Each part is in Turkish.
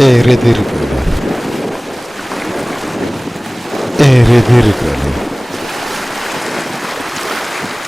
Eğridir Gölü. Eğridir Gölü.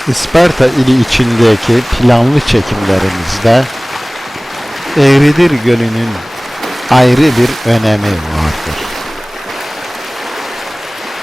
İsparta ili içindeki planlı çekimlerimizde Eğridir Gölü'nün ayrı bir önemi vardır.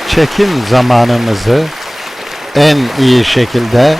Çekim zamanımızı en iyi şekilde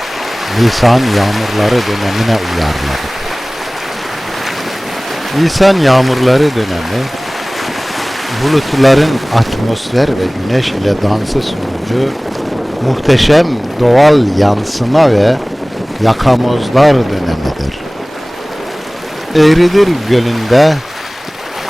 Nisan yağmurları dönemine uyarladık. Nisan yağmurları dönemi bulutların atmosfer ve güneş ile dansı sonucu muhteşem doğal yansıma ve yakamozlar dönemidir. Eğridir Gölü'nde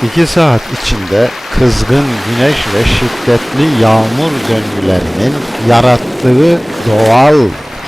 iki saat içinde kızgın güneş ve şiddetli yağmur döngülerinin yarattığı doğal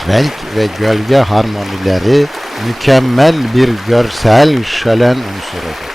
renk ve gölge harmonileri mükemmel bir görsel şölen unsurudur.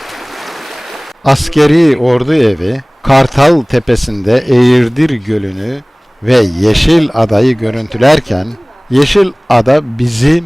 Askeri Ordu Evi, Kartal Tepesi'nde Eğirdir Gölü'nü ve Yeşil Adayı görüntülerken, Yeşil Ada bizim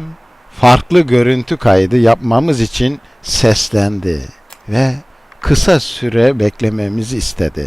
farklı görüntü kaydı yapmamız için seslendi ve kısa süre beklememizi istedi.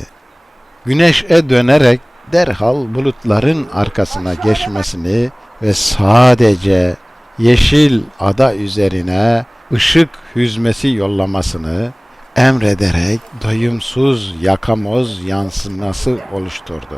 Güneşe dönerek derhal bulutların arkasına geçmesini ve sadece yeşil ada üzerine ışık hüzmesi yollamasını emrederek doyumsuz yakamoz yansıması oluşturdu.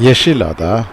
Yeşil ada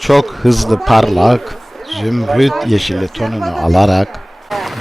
çok hızlı parlak zümrüt yeşili tonunu alarak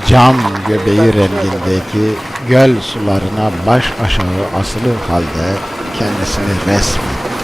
cam göbeği rengindeki göl sularına baş aşağı asılı halde kendisini resmetti.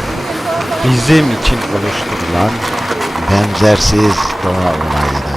Bizim için oluşturulan benzersiz doğa olayını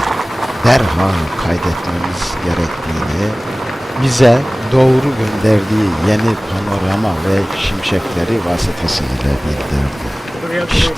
derhal kaydetmemiz gerektiğini bize doğru gönderdiği yeni panorama ve şimşekleri vasıtasıyla bildirdi. İşte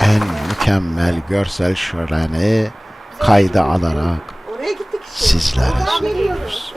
en mükemmel görsel şöleni kayda alarak sizlere sunuyoruz.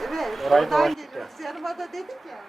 oradan geliyoruz. Yanıma da dedik ya.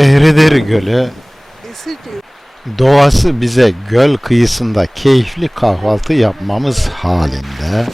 Eğridir Gölü. Doğası bize göl kıyısında keyifli kahvaltı yapmamız halinde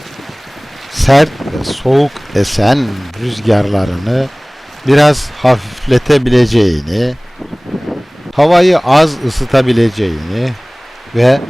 sert ve soğuk esen rüzgarlarını biraz hafifletebileceğini, havayı az ısıtabileceğini ve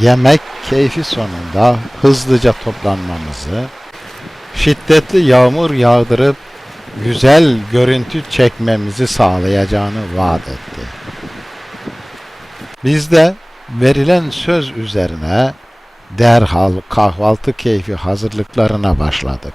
yemek keyfi sonunda hızlıca toplanmamızı, şiddetli yağmur yağdırıp güzel görüntü çekmemizi sağlayacağını vaat etti. Biz de verilen söz üzerine derhal kahvaltı keyfi hazırlıklarına başladık.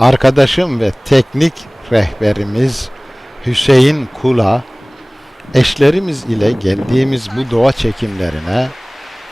Arkadaşım ve teknik rehberimiz Hüseyin Kula, eşlerimiz ile geldiğimiz bu doğa çekimlerine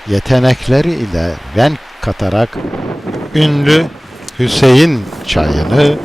yetenekleri ile renk katarak ünlü Hüseyin çayını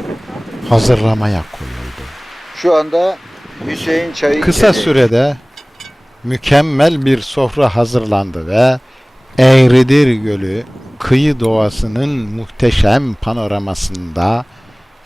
hazırlamaya koyuldu. Şu anda Hüseyin Çayı Kısa içeri- sürede mükemmel bir sofra hazırlandı ve Eğridir Gölü kıyı doğasının muhteşem panoramasında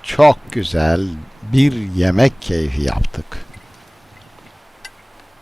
çok güzel bir yemek keyfi yaptık.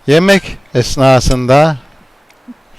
Yemek esnasında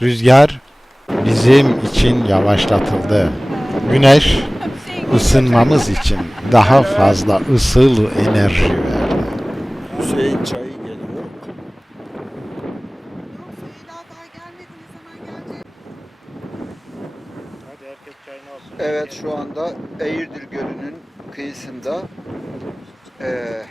rüzgar bizim için yavaşlatıldı. Güneş ısınmamız için daha fazla ısıl enerji verdi. Hüseyin Çayı geliyor. Evet şu anda Eğirdir Gölü'nün kıyısında eee,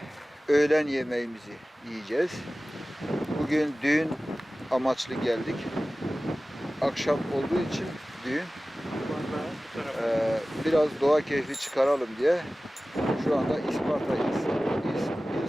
öğlen yemeğimizi yiyeceğiz. Bugün düğün amaçlı geldik. Akşam olduğu için düğün biraz doğa keyfi çıkaralım diye şu anda İsparta il,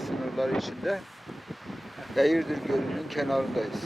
sınırları içinde Eğirdir Gölü'nün kenarındayız.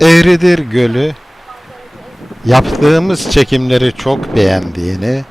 Eğridir Gölü yaptığımız çekimleri çok beğendiğini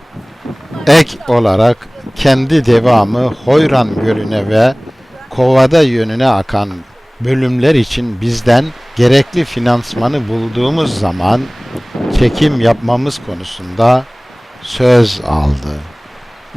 ek olarak kendi devamı Hoyran Gölü'ne ve Kovada yönüne akan bölümler için bizden gerekli finansmanı bulduğumuz zaman çekim yapmamız konusunda söz aldı.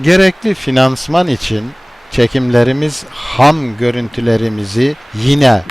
Gerekli finansman için çekimlerimiz ham görüntülerimizi yine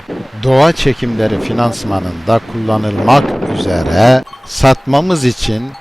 doğa çekimleri finansmanında kullanılmak üzere satmamız için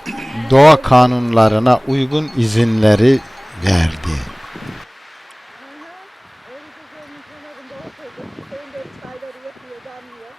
doğa kanunlarına uygun izinleri verdi. Öyle kenarında oturduk. Hüseyin de çayları yapıyor, damlıyor.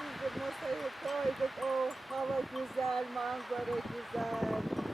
Biz de masayı koyduk. Oh, hava güzel, manzara güzel.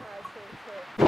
Her şey çok.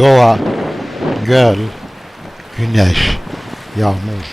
Doğa, göl, güneş, yağmur,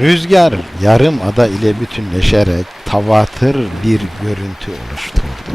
rüzgar yarım ada ile bütünleşerek tavatır bir görüntü oluşturdu.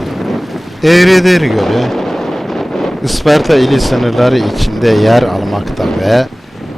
Eğridir Gölü, Isparta ili sınırları içinde yer almakta ve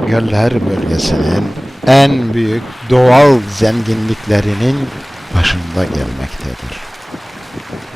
göller bölgesinin en büyük doğal zenginliklerinin başında gelmektedir.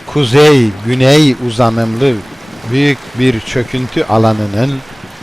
Kuzey-güney uzanımlı büyük bir çöküntü alanının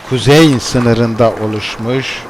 kuzey sınırında oluşmuş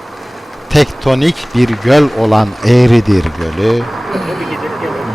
tektonik bir göl olan Eğridir Gölü Hadi gidelim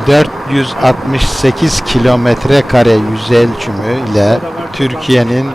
gelelim. 468 kilometre kare yüz ölçümü ile Türkiye'nin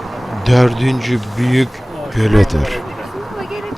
dördüncü büyük gölüdür.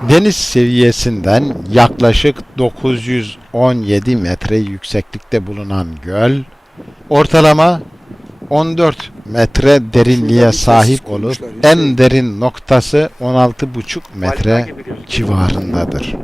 Deniz seviyesinden yaklaşık 917 metre yükseklikte bulunan göl, ortalama 14 metre derinliğe sahip olup en derin noktası 16,5 metre civarındadır.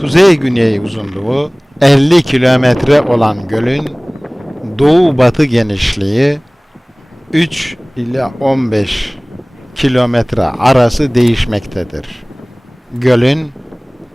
Kuzey-güney uzunluğu 50 kilometre olan gölün doğu-batı genişliği 3 ile 15 kilometre arası değişmektedir. Gölün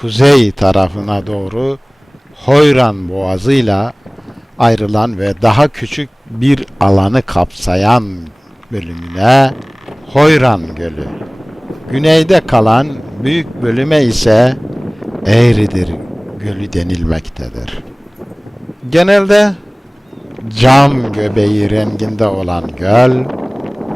kuzey tarafına doğru Hoyran Boğazı'yla ayrılan ve daha küçük bir alanı kapsayan bölümüne Hoyran Gölü. Güneyde kalan büyük bölüme ise Eğridir Gölü denilmektedir. Genelde cam göbeği renginde olan göl,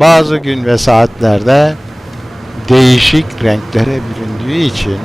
bazı gün ve saatlerde değişik renklere büründüğü için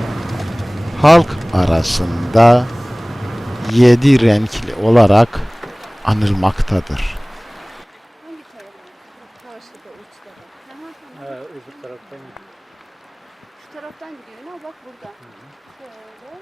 halk arasında yedi renkli olarak anılmaktadır. Hangi tarafa? Karşıda, uçta bak. Tamam tamam. Ha, öbür taraftan gidiyor. Şu taraftan gidiyor. Ne bak burada. Şöyle.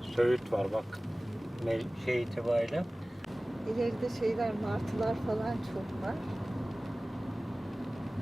düz. Söğüt var bak. Şey itibariyle. İleride şeyler, martılar falan çok var.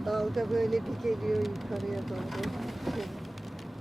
Dalga böyle bir geliyor yukarıya doğru.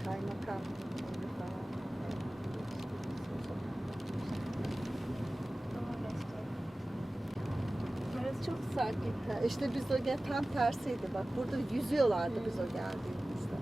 Şey, Kaymakam çok sakin. Ha, işte biz o gel tam tersiydi bak. Burada yüzüyorlardı biz o geldiğimizde.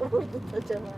Orada kocaman.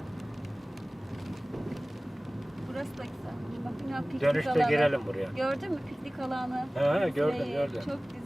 Burası da güzel. Bak yine piknik Dönüşte alanı. girelim buraya. Gördün mü piknik alanı? Ha, gördüm Şeyi, gördüm. Çok güzel.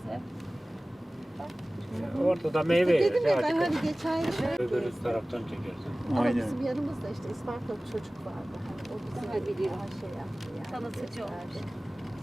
Orada da meyve dedim ya Hadi ben bakalım. hani geçen yıl şöyle Öbür taraftan çekersin. Ama bizim yanımızda işte Ispartalı çocuk vardı. Hani o bize Daha biliyor. şey yaptı yani. Tanıtıcı olmuş. gösterdi.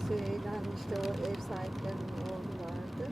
Süheylan işte o ev sahiplerinin oğlu vardı.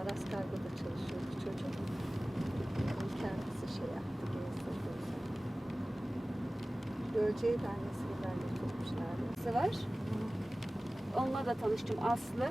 Aras Kargo'da çalışıyordu çocuk. Kendisi şey yaptı, gezdirdi. Göreceği de annesiyle benimle tutmuşlardı. Burası var. Onunla da tanıştım Aslı.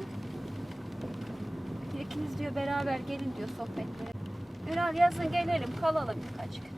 İkiniz diyor beraber gelin diyor sohbetlere. Ünal yazın gelelim kalalım birkaç gün.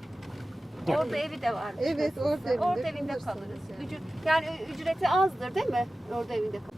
Orada evi de var. Evet, orada evinde Orada evinde bulursunuz kalırız. yani. Ücret, yani ücreti azdır değil mi? Orada evinde kal-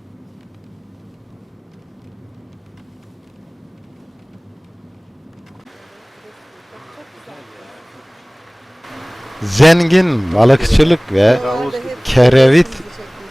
Zengin balıkçılık ve hep- kerevit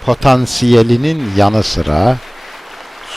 potansiyelinin yanı sıra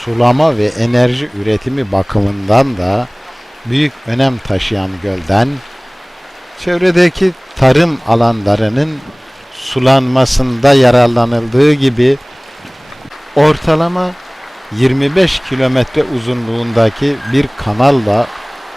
sulama ve enerji üretimi bakımından da büyük önem taşıyan gölden çevredeki tarım alanlarının sulanmasında yararlanıldığı gibi ortalama 25 kilometre uzunluğundaki bir kanalla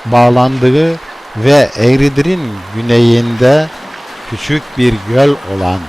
bağlandığı ve Eğridir'in güneyinde küçük bir göl olan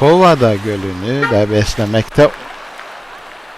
Kovada Gölü'nü de beslemekte.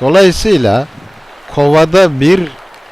Dolayısıyla Kovada 1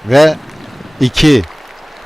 ve 2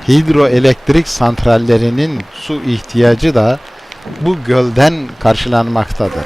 hidroelektrik santrallerinin su ihtiyacı da bu gölden karşılanmaktadır.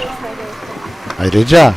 Ayrıca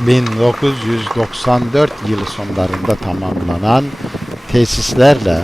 1994 yılı sonlarında tamamlanan tesislerle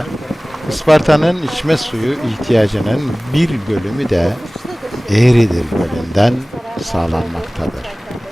Isparta'nın içme suyu ihtiyacının bir bölümü de Eğridir Gölü'nden sağlanmaktadır. Orada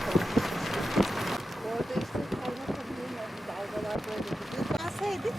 işte kaynakamıyor böyle gidiyor. Gelseydik,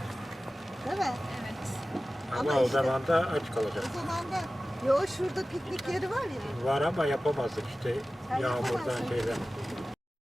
değil mi? Evet. Ama Ama o işte- zaman da aç kalacak. O zaman da yo şurada piknik yeri var ya. Var ama yapamazdık işte Sen yağmurdan yapamazsın. şeyden.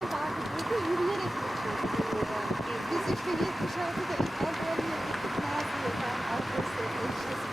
Artık burada yürüyerek gideceğiz. Biz işte 76'da Antalya'ya gittik. Nazlı'ya ben adresi eşyası.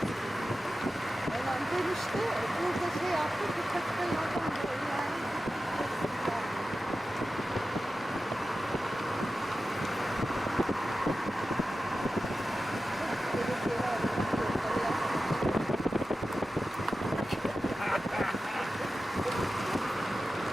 Hemen dönüşte burada şey yaptık. Bir dakika yoldan böyle yani.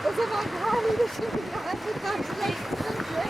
O zaman haliyle şimdi yani karşılaştırınca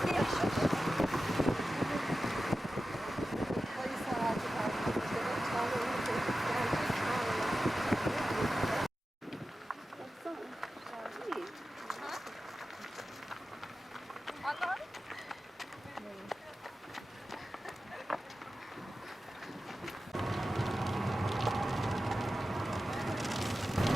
Kayısı ağacı var. İşte bak çağlayanı çektik. Gerçek çağlayan. Baksana. İyi.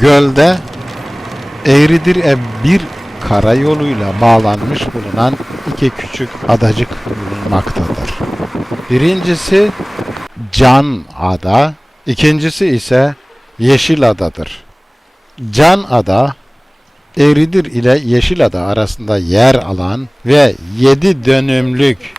Gölde Eğridir'e bir karayoluyla bağlanmış bulunan iki küçük adacık bulunmaktadır. Birincisi Can Ada, ikincisi ise Yeşil Adadır. Can Ada, Eğridir ile Yeşil Ada arasında yer alan ve 7 dönümlük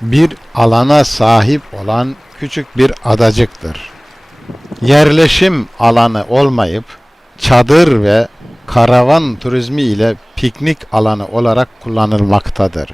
bir alana sahip olan küçük bir adacıktır. Yerleşim alanı olmayıp çadır ve karavan turizmi ile piknik alanı olarak kullanılmaktadır.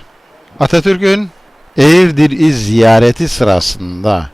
Atatürk'ün Eğirdir ziyareti sırasında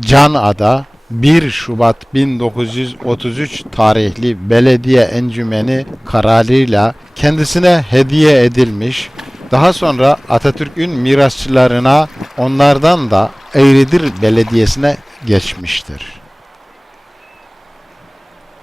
Canada 1 Şubat 1933 tarihli belediye encümeni kararıyla kendisine hediye edilmiş. Daha sonra Atatürk'ün mirasçılarına onlardan da Eğridir Belediyesi'ne geçmiştir.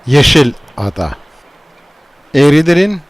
Yeşil Ada. Eğridir'in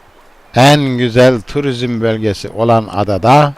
en güzel turizm bölgesi olan adada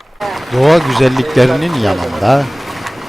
doğa güzelliklerinin yanında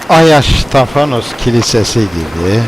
Ayaş Tafanos Kilisesi gibi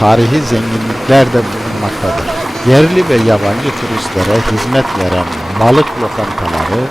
tarihi zenginlikler de bulunmaktadır. Yerli ve yabancı turistlere hizmet veren balık lokantaları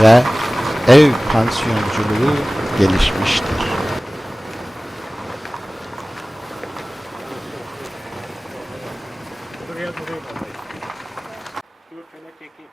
ve ev pansiyonculuğu gelişmiştir. Buraya durayım ama. Dur şöyle çekeyim.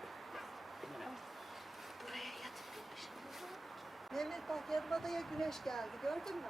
Mehmet bak Yarımada'ya güneş geldi gördün mü?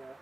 Oo.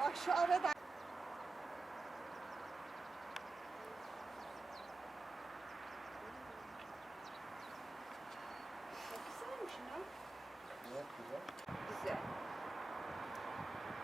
Bak şu arada.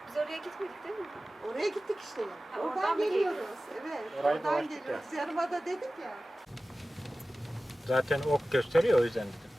Biz oraya gitmedik değil mi? oraya gittik işte. Ha, oradan, oradan mı geliyoruz. Evet. Orayı oradan dolaştık geliyoruz. Yarımada dedik ya. Zaten ok gösteriyor o yüzden dedim.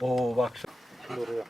Oo bak şu duruyor.